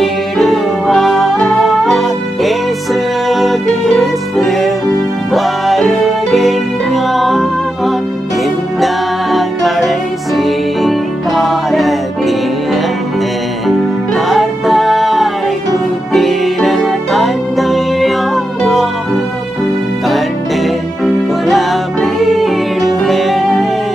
you.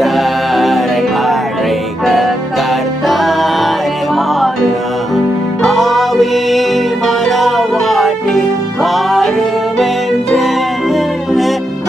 சுத்தரை அழைக்க கர்த்தாரை மாறும் ஆவி மனவாட்டி மாறுமென்று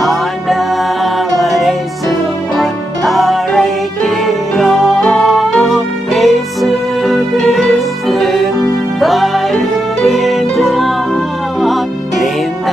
ஆண்டவரை சுமன் அழைக்கிறோம் இயேசு கிறிஸ்து வருகின்றார் இந்த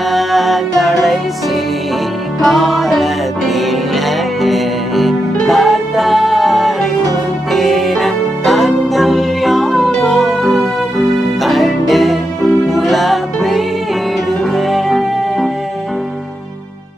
கடைசி காலத்திலே